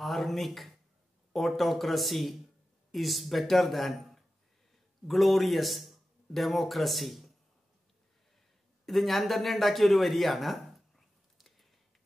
Dharmic autocracy is better than glorious democracy ഇത് ഞാൻ തന്നെ ഉണ്ടാക്കിയ ഒരു വരിയാണ്.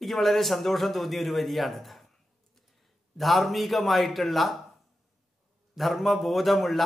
എനിക്ക് വളരെ സന്തോഷം തോന്നിയ ഒരു വരിയാണിത്. ധാർമ്മികമായിട്ടുള്ള ധർമ്മബോധമുള്ള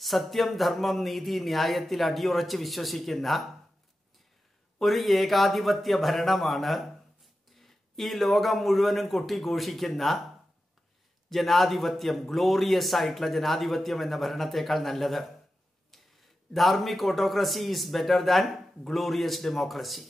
സത്യം ധർമ്മം നീതി ന്യായത്തിൽ അടിയുറച്ച് വിശ്വസിക്കുന്ന ഒരു ഏകാധിപത്യ ഭരണമാണ് ഈ ലോകം മുഴുവനും കൊട്ടിഘോഷിക്കുന്ന ജനാധിപത്യം ഗ്ലോറിയസ് ആയിട്ടുള്ള ജനാധിപത്യം എന്ന ഭരണത്തെക്കാൾ നല്ലത്. Dharmic autocracy is better than glorious democracy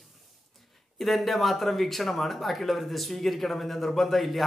ഇതെന്റെ മാത്രം വീക്ഷണമാണ്. ബാക്കിയുള്ളവർ ഇത് സ്വീകരിക്കണമെന്ന് നിർബന്ധമില്ല.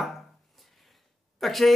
പക്ഷേ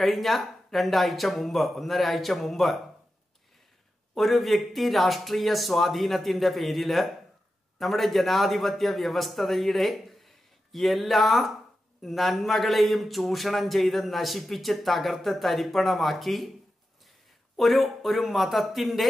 കഴിഞ്ഞ രണ്ടാഴ്ച മുമ്പ് ഒന്നര ആഴ്ച മുമ്പ് ഒരു വ്യക്തി രാഷ്ട്രീയ സ്വാധീനത്തിന്റെ പേരിൽ നമ്മുടെ ജനാധിപത്യ വ്യവസ്ഥതയുടെ എല്ലാ നന്മകളെയും ചൂഷണം ചെയ്ത് നശിപ്പിച്ച് തകർത്ത് തരിപ്പണമാക്കി ഒരു ഒരു മതത്തിന്റെ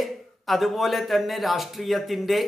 അതുപോലെ തന്നെ രാഷ്ട്രീയത്തിന്റെ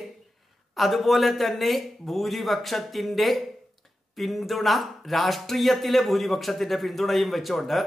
അതുപോലെ തന്നെ ഭൂരിപക്ഷത്തിന്റെ പിന്തുണ രാഷ്ട്രീയത്തിലെ ഭൂരിപക്ഷത്തിന്റെ പിന്തുണയും വെച്ചുകൊണ്ട്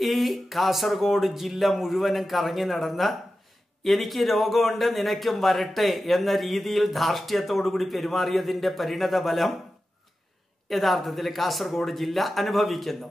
ഈ കാസർഗോഡ് ജില്ല മുഴുവനും കറങ്ങി നടന്ന് എനിക്ക് രോഗമുണ്ട് നിനക്കും വരട്ടെ എന്ന രീതിയിൽ ധാർഷ്ട്യത്തോടുകൂടി പെരുമാറിയതിന്റെ പരിണത ഫലം യഥാർത്ഥത്തിൽ കാസർഗോഡ് ജില്ല അനുഭവിക്കുന്നു.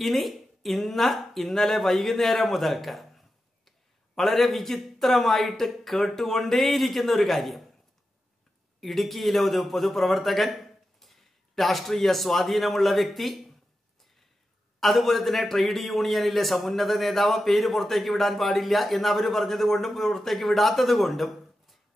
ഇനി ഇന്ന് ഇന്നലെ വൈകുന്നേരം മുതൽക്ക് വളരെ വിചിത്രമായിട്ട് കേട്ടുകൊണ്ടേയിരിക്കുന്ന ഒരു കാര്യം. ഇടുക്കിയിലെ ഒരു പൊതുപ്രവർത്തകൻ രാഷ്ട്രീയ സ്വാധീനമുള്ള വ്യക്തി അതുപോലെ തന്നെ ട്രേഡ് യൂണിയനിലെ സമുന്നത നേതാവ് പേര് പുറത്തേക്ക് വിടാൻ പാടില്ല എന്ന് അവർ പറഞ്ഞതുകൊണ്ടും പുറത്തേക്ക് വിടാത്തത് കൊണ്ടും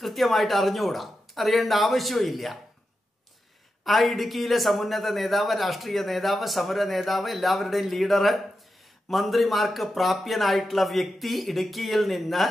കൃത്യമായിട്ട് അറിഞ്ഞുകൂടാ. അറിയേണ്ട ആവശ്യമില്ല ആ ഇടുക്കിയിലെ സമുന്നത നേതാവ് രാഷ്ട്രീയ നേതാവ് സമര നേതാവ് എല്ലാവരുടെയും ലീഡർ മന്ത്രിമാർക്ക് പ്രാപ്യനായിട്ടുള്ള വ്യക്തി ഇടുക്കിയിൽ നിന്ന്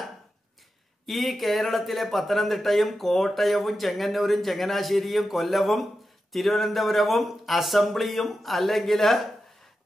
ഈ കേരളത്തിലെ പത്തനംതിട്ടയും കോട്ടയവും ചെങ്ങന്നൂരും ചങ്ങനാശ്ശേരിയും കൊല്ലവും തിരുവനന്തപുരവും അസംബ്ലിയും അല്ലെങ്കിൽ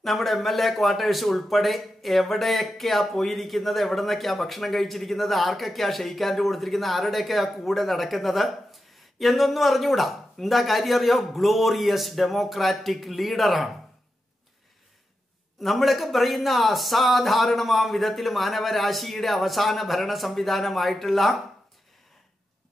നമ്മുടെ എം എൽ എ ക്വാർട്ടേഴ്സ് ഉൾപ്പെടെ എവിടെയൊക്കെയാ പോയിരിക്കുന്നത് എവിടെ നിന്നൊക്കെയാ ഭക്ഷണം കഴിച്ചിരിക്കുന്നത് ആർക്കൊക്കെയാ ഷെയ്ക്കാന്റെ കൊടുത്തിരിക്കുന്നത് ആരുടെയൊക്കെയാ കൂടെ നടക്കുന്നത് എന്നൊന്നും അറിഞ്ഞുകൂടാ. എന്താ കാര്യം അറിയോ? ഗ്ലോറിയസ് ഡെമോക്രാറ്റിക് ലീഡറാണ് നമ്മളൊക്കെ പറയുന്ന അസാധാരണമാം വിധത്തിൽ മാനവരാശിയുടെ അവസാന ഭരണ സംവിധാനമായിട്ടുള്ള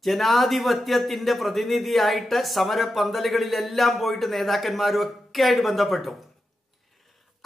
ജനാധിപത്യത്തിന്റെ പ്രതിനിധിയായിട്ട് സമരപ്പന്തലുകളിലെല്ലാം പോയിട്ട് നേതാക്കന്മാരും ഒക്കെ ആയിട്ട് ബന്ധപ്പെട്ടു.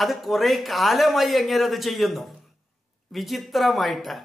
അത് കുറേ കാലമായി അങ്ങനെ അത് ചെയ്യുന്നു? വിചിത്രമായിട്ട്.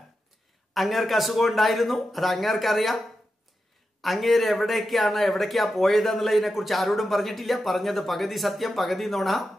അങ്ങേർക്ക് അസുഖം ഉണ്ടായിരുന്നു അത് അങ്ങേർക്കറിയാം. അങ്ങേര് എവിടേക്കാണ് എവിടേക്കാ പോയതെന്നുള്ളതിനെ കുറിച്ച് ആരോടും പറഞ്ഞിട്ടില്ല. പറഞ്ഞത് പകുതി സത്യം പകുതി നുണ.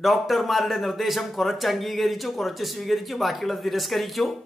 ഡോക്ടർമാരുടെ നിർദ്ദേശം കുറച്ച് അംഗീകരിച്ചു കുറച്ച് സ്വീകരിച്ചു ബാക്കിയുള്ളത് തിരസ്കരിച്ചു.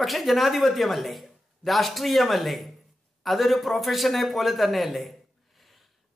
പക്ഷെ ജനാധിപത്യമല്ലേ? രാഷ്ട്രീയമല്ലേ? അതൊരു പ്രൊഫഷനെ പോലെ തന്നെയല്ലേ?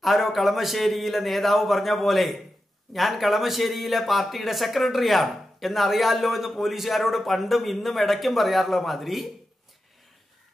ആരോ കളമശ്ശേരിയിലെ നേതാവ് പറഞ്ഞ പോലെ ഞാൻ കളമശ്ശേരിയിലെ പാർട്ടിയുടെ സെക്രട്ടറിയാണ് എന്നറിയാമല്ലോ എന്ന് പോലീസുകാരോട് പണ്ടും ഇന്നും ഇടയ്ക്കും പറയാറുള്ള മാതിരി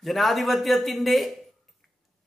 ജനാധിപത്യത്തിന്റെ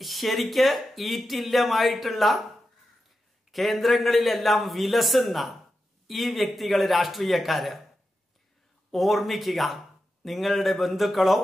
ശരിക്ക് ഈറ്റില്ലമായിട്ടുള്ള കേന്ദ്രങ്ങളിലെല്ലാം വിലസുന്ന ഈ വ്യക്തികൾ രാഷ്ട്രീയക്കാര്. ഓർമ്മിക്കുക നിങ്ങളുടെ ബന്ധുക്കളോ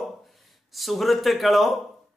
സുഹൃത്തുക്കളോ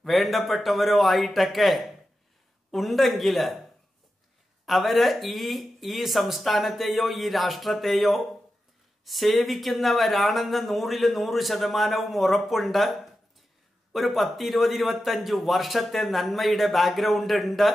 വേണ്ടപ്പെട്ടവരോ ആയിട്ടൊക്കെ ഉണ്ടെങ്കിൽ അവർ ഈ ഈ സംസ്ഥാനത്തെയോ ഈ രാഷ്ട്രത്തെയോ സേവിക്കുന്നവരാണെന്ന് നൂറിൽ നൂറ് ശതമാനവും ഉറപ്പുണ്ട്. ഒരു പത്തിരുപത് ഇരുപത്തഞ്ച് വർഷത്തെ നന്മയുടെ ബാക്ക്ഗ്രൗണ്ട് ഉണ്ട്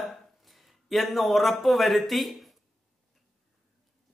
എന്ന് ഉറപ്പ് വരുത്തി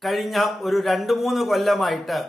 കഴിഞ്ഞ ഒരു രണ്ട് മൂന്ന് കൊല്ലമായിട്ട്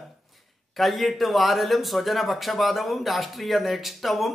കൈയിട്ട് വാരലും സ്വജനപക്ഷപാതവും രാഷ്ട്രീയ നേഷ്ടവും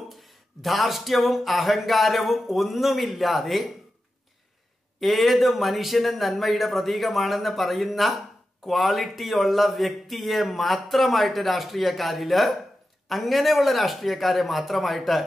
ധാർഷ്ട്യവും അഹങ്കാരവും ഒന്നുമില്ലാതെ ഏത് മനുഷ്യനും നന്മയുടെ പ്രതീകമാണെന്ന് പറയുന്ന ക്വാളിറ്റിയുള്ള വ്യക്തിയെ മാത്രമായിട്ട് രാഷ്ട്രീയക്കാരിൽ അങ്ങനെയുള്ള രാഷ്ട്രീയക്കാരെ മാത്രമായിട്ട്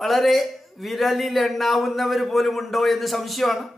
വളരെ വിരലിലെണ്ണാവുന്നവർ പോലും ഉണ്ടോ എന്ന് സംശയമാണ്.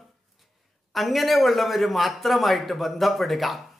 അങ്ങനെയുള്ളവർ മാത്രമായിട്ട് ബന്ധപ്പെടുക.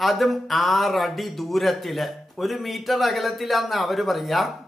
അതും ആറടി ദൂരത്തിൽ ഒരു മീറ്റർ അകലത്തിലാന്ന് അവർ പറയാം.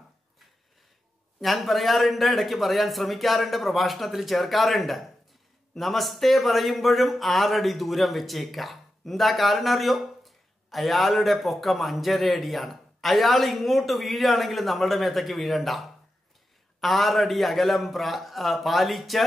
ഞാൻ പറയാറുണ്ട് ഇടയ്ക്ക് പറയാൻ ശ്രമിക്കാറുണ്ട് പ്രഭാഷണത്തിൽ ചേർക്കാറുണ്ട്. നമസ്തേ പറയുമ്പോഴും ആറടി ദൂരം വെച്ചേക്കുക എന്താ കാരണം അറിയോ അയാളുടെ പൊക്കം അഞ്ചര അടിയാണ് അയാൾ ഇങ്ങോട്ട് വീഴുകയാണെങ്കിൽ നമ്മളുടെ മേത്തേക്ക് വീഴണ്ട. ആറടി അകലം പാലിച്ച്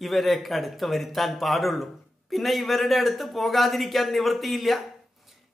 ഇവരെയൊക്കെ അടുത്ത് വരുത്താൻ പാടുള്ളൂ. പിന്നെ ഇവരുടെ അടുത്ത് പോകാതിരിക്കാൻ നിവൃത്തിയില്ല.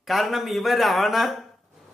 കാരണം ഇവരാണ്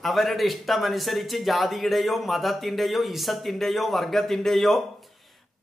അവരുടെ ഇഷ്ടമനുസരിച്ച് ജാതിയുടെയോ മതത്തിന്റെയോ ഇസത്തിന്റെയോ വർഗത്തിന്റെയോ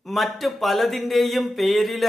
മറ്റു പലതിന്റെയും പേരിൽ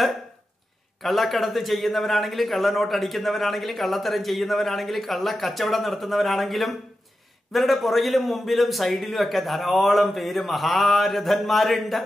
കള്ളക്കടത്ത് ചെയ്യുന്നവരാണെങ്കിലും കള്ളനോട്ട് അടിക്കുന്നവരാണെങ്കിലും കള്ളത്തരം ചെയ്യുന്നവരാണെങ്കിലും കള്ള കച്ചവടം നടത്തുന്നവരാണെങ്കിലും ഇവരുടെ പുറകിലും മുമ്പിലും സൈഡിലും ഒക്കെ ധാരാളം പേര് മഹാരഥന്മാരുണ്ട്.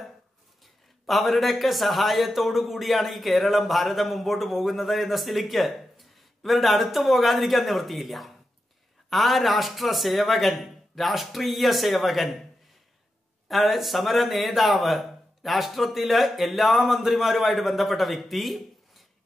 അവരുടെയൊക്കെ സഹായത്തോടു കൂടിയാണ് ഈ കേരളം ഭാരതം മുമ്പോട്ട് പോകുന്നത് എന്ന സ്ഥിതിക്ക് ഇവരുടെ അടുത്ത് പോകാതിരിക്കാൻ നിവൃത്തിയില്ല. ആ രാഷ്ട്ര സേവകൻ രാഷ്ട്രീയ സേവകൻ സമര നേതാവ് രാഷ്ട്രത്തിലെ എല്ലാ മന്ത്രിമാരുമായിട്ട് ബന്ധപ്പെട്ട വ്യക്തി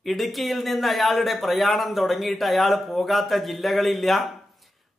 ഇടുക്കിയിൽ നിന്ന് അയാളുടെ പ്രയാണം തുടങ്ങിയിട്ട് അയാൾ പോകാത്ത ജില്ലകളില്ല.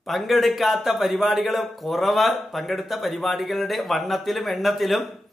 പങ്കെടുക്കാത്ത പരിപാടികൾ കുറവ് പങ്കെടുത്ത പരിപാടികളുടെ വണ്ണത്തിലും എണ്ണത്തിലും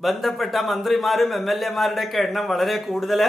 ബന്ധപ്പെട്ട മന്ത്രിമാരും എം എൽ എമാരുടെയൊക്കെ എണ്ണം വളരെ കൂടുതൽ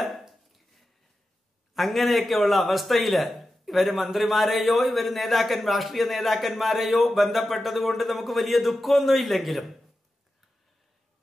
അങ്ങനെയൊക്കെയുള്ള അവസ്ഥയിൽ ഇവർ മന്ത്രിമാരെയോ ഇവർ നേതാക്കൻ രാഷ്ട്രീയ നേതാക്കന്മാരെയോ ബന്ധപ്പെട്ടത് കൊണ്ട് നമുക്ക് വലിയ ദുഃഖമൊന്നും ഇല്ലെങ്കിലും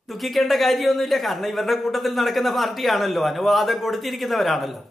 ദുഃഖിക്കേണ്ട കാര്യമൊന്നുമില്ല. കാരണം ഇവരുടെ കൂട്ടത്തിൽ നടക്കുന്ന പാർട്ടിയാണല്ലോ. അനുവാദം കൊടുത്തിരിക്കുന്നവരാണല്ലോ.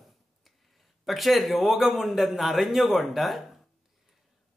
പക്ഷേ രോഗമുണ്ടെന്നറിഞ്ഞുകൊണ്ട്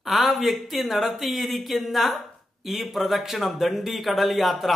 ആ വ്യക്തി നടത്തിയിരിക്കുന്ന ഈ പ്രദക്ഷിണം ദണ്ഡി കടൽ യാത്ര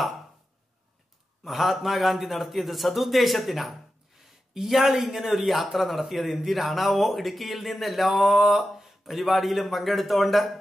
മഹാത്മാഗാന്ധി നടത്തിയത് സതുദ്ദേശത്തിനാണ്. ഇയാൾ ഇങ്ങനെ ഒരു യാത്ര നടത്തിയത് എന്തിനാണാവോ? ഇടുക്കിയിൽ നിന്ന് എല്ലാ പരിപാടിയിലും പങ്കെടുത്തോണ്ട്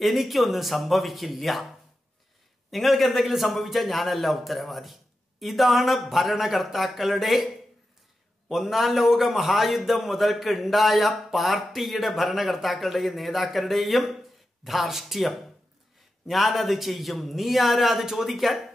എനിക്കൊന്നും സംഭവിക്കില്ല. നിങ്ങൾക്ക് എന്തെങ്കിലും സംഭവിച്ചാൽ ഞാനല്ല ഉത്തരവാദി. ഇതാണ് ഭരണകർത്താക്കളുടെ ഒന്നാം ലോക മഹായുദ്ധം മുതൽക്ക് ഉണ്ടായ പാർട്ടിയുടെ ഭരണകർത്താക്കളുടെയും നേതാക്കളുടെയും ധാർഷ്ട്യം. ഞാനത് ചെയ്യും. നീ ആരാ അത് ചോദിക്കാൻ?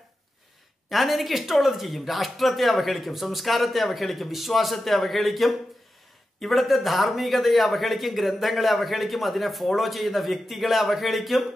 ഞാൻ എനിക്ക് ഇഷ്ടമുള്ളത് ചെയ്യും. രാഷ്ട്രത്തെ അവഹേളിക്കും സംസ്കാരത്തെ അവഹേളിക്കും വിശ്വാസത്തെ അവഹേളിക്കും ഇവിടുത്തെ ധാർമ്മികതയെ അവഹേളിക്കും ഗ്രന്ഥങ്ങളെ അവഹേളിക്കും അതിനെ ഫോളോ ചെയ്യുന്ന വ്യക്തികളെ അവഹേളിക്കും.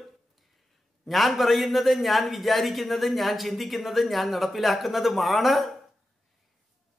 ഞാൻ പറയുന്നത് ഞാൻ വിചാരിക്കുന്നത് ഞാൻ ചിന്തിക്കുന്നത് ഞാൻ നടപ്പിലാക്കുന്നതുമാണ്.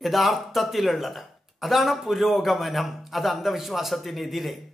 യഥാർത്ഥത്തിലുള്ളത്. അതാണ് പുരോഗമനം. അത് അന്ധവിശ്വാസത്തിനെതിരെ.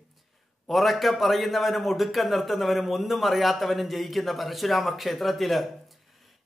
ഉറക്കെ പറയുന്നവനും ഒടുക്കം നിർത്തുന്നവനും ഒന്നും അറിയാത്തവനും ജയിക്കുന്ന പരശുരാമ ക്ഷേത്രത്തിൽ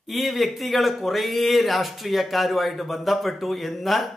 ഈ വ്യക്തികൾ കുറേ രാഷ്ട്രീയക്കാരുമായിട്ട് ബന്ധപ്പെട്ടു എന്ന്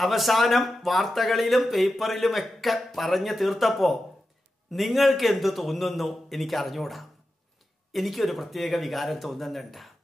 അവസാനം വാർത്തകളിലും പേപ്പറിലും ഒക്കെ പറഞ്ഞു തീർത്തപ്പോൾ നിങ്ങൾക്ക് എന്ത് തോന്നുന്നു എനിക്ക് അറിഞ്ഞുകൂടാ എനിക്കൊരു പ്രത്യേക വികാരം തോന്നുന്നുണ്ട്.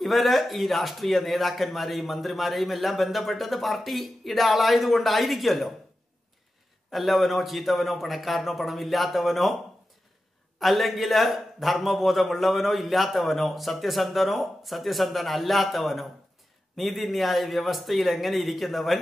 ഇവർ ഈ രാഷ്ട്രീയ നേതാക്കന്മാരെയും മന്ത്രിമാരെയും എല്ലാം ബന്ധപ്പെട്ടത് പാർട്ടിയുടെ ആളായതുകൊണ്ടായിരിക്കുമല്ലോ. നല്ലവനോ ചീത്തവനോ പണക്കാരനോ പണമില്ലാത്തവനോ അല്ലെങ്കിൽ ധർമ്മബോധമുള്ളവനോ ഇല്ലാത്തവനോ സത്യസന്ധനോ സത്യസന്ധനല്ലാത്തവനോ നീതിന്യായ വ്യവസ്ഥയിൽ എങ്ങനെ ഇരിക്കുന്നവൻ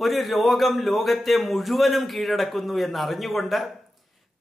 ഒരു രോഗം ലോകത്തെ മുഴുവനും കീഴടക്കുന്നു എന്നറിഞ്ഞുകൊണ്ട്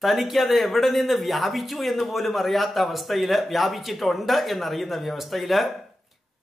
തനിക്കത് എവിടെ നിന്ന് വ്യാപിച്ചു എന്ന് പോലും അറിയാത്ത അവസ്ഥയിൽ വ്യാപിച്ചിട്ടുണ്ട് എന്നറിയുന്ന വ്യവസ്ഥയിൽ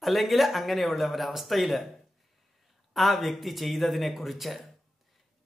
അല്ലെങ്കിൽ അങ്ങനെയുള്ള ഒരവസ്ഥയിൽ ആ വ്യക്തി ചെയ്തതിനെക്കുറിച്ച്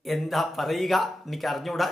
എന്താ പറയുക എനിക്ക് അറിഞ്ഞൂടാ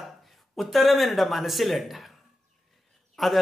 ഉത്തരം എന്റെ മനസ്സിലുണ്ട്. അത്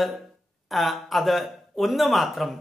അത് ഒന്ന് മാത്രം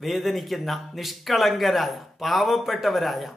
വേദനിക്കുന്ന നിഷ്കളങ്കരായ പാവപ്പെട്ടവരായ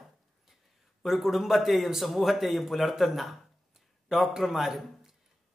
ഒരു കുടുംബത്തെയും സമൂഹത്തെയും പുലർത്തുന്ന ഡോക്ടർമാരും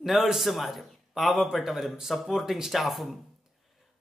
നേഴ്സുമാരും പാവപ്പെട്ടവരും സപ്പോർട്ടിംഗ് സ്റ്റാഫും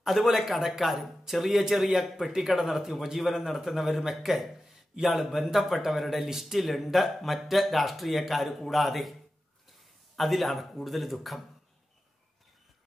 അതുപോലെ കടക്കാരും ചെറിയ ചെറിയ പെട്ടിക്കട നടത്തി ഉപജീവനം നടത്തുന്നവരുമൊക്കെ ഇയാൾ ബന്ധപ്പെട്ടവരുടെ ലിസ്റ്റിലുണ്ട്. മറ്റ് രാഷ്ട്രീയക്കാർ കൂടാതെ അതിലാണ് കൂടുതൽ ദുഃഖം.